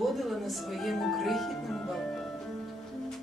проводила на своєму крихітному балконі.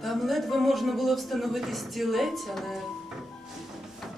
Там ледве можна було встановити стілець, але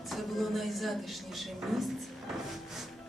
це було найзатишніше місце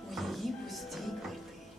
у її пустій квартирі.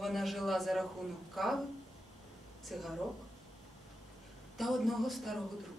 Вона жила за рахунок кави, цигарок та одного старого друга.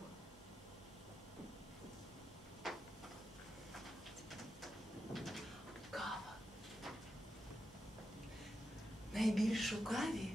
Найбільш у каві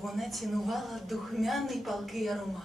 вона цінувала духмяний палкий аромат.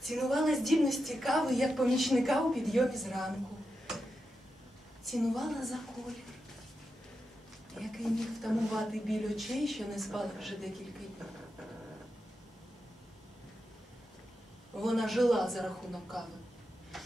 Цінувала здібності кави як помічника у підйомі зранку. Цінувала за колір, який міг втамувати біль очей, що не спали вже декілька днів. Вона жила за рахунок кави.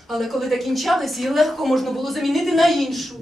Але коли та кінчалась, її легко можна було замінити на іншу.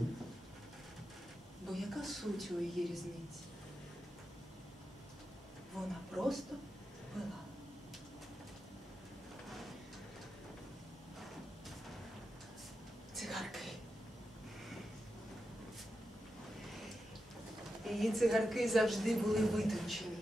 Суть у її різниці? Вона просто пила. Цигарки. Її цигарки завжди були витончені,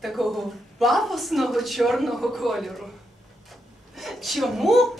такого пафосного чорного кольору. Чому?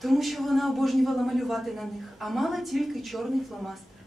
Тому що вона обожнювала малювати на них, а мала тільки чорний фломастер.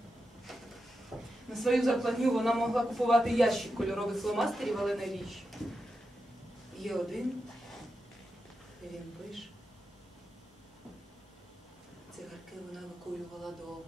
На свою зарплатню вона могла купувати ящик кольорових фломастерів, але навіщо? Є один, він пише. Цигарки вона викурювала довго.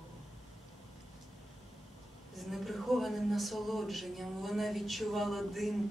З неприхованим насолодженням вона відчувала дим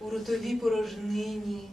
у ротовій порожнині,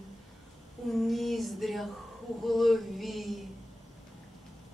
у ніздрях, у голові.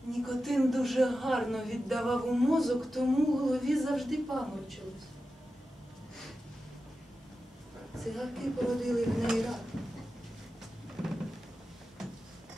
Нікотин дуже гарно віддавав у мозок, тому у голові завжди паморчилось. Цигарки породили в неї рак.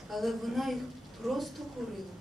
Але вона їх просто курила.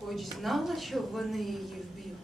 Хоч знала, що вони її вб'ють.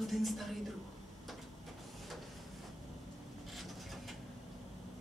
Один старий друг.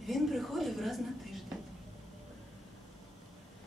Він раз на тиждень.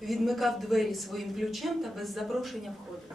Відмикав двері своїм ключем та без запрошення входив.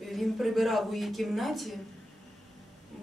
Він прибирав у її кімнаті,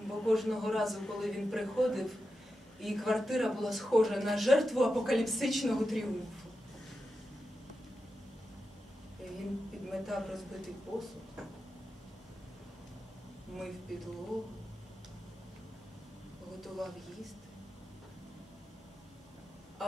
бо кожного разу, коли він приходив, її квартира була схожа на жертву апокаліпсичного тріумфу. Він підметав розбитий посуд, мив підлогу, готував їсти.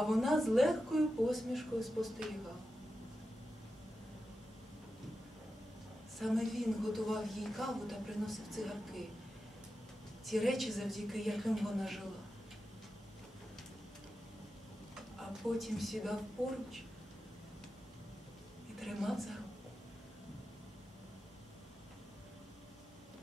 А вона з легкою посмішкою спостерігала. Саме він готував їй каву та приносив цигарки, ті речі, завдяки яким вона жила. А потім сідав поруч і тримав за руку.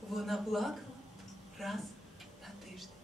Вона плакала раз на тиждень.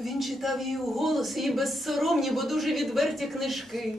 Він читав її голос, її безсоромні, бо дуже відверті книжки,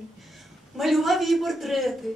малював її портрети,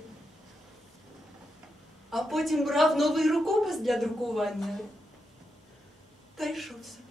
а потім брав новий рукопис для друкування та йшов собі.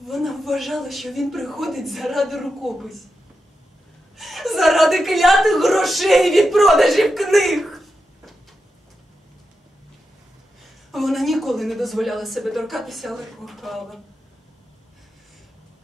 Вона вважала, що він приходить заради рукописів, заради клятих грошей від продажів книг. Вона ніколи не дозволяла себе торкатися, але кохала.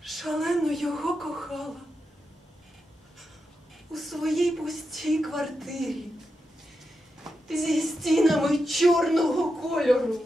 Шалено його кохала у своїй пустій квартирі зі стінами чорного кольору.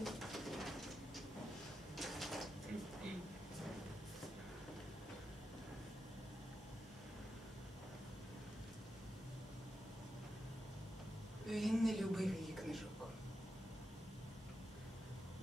Він не любив її.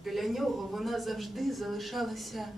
Для нього вона завжди залишалася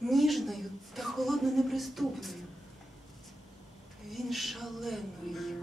ніжною та холодно неприступною. Він шалено її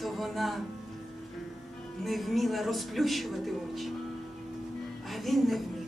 то вона не вміла розплющувати очі, а він не вмів.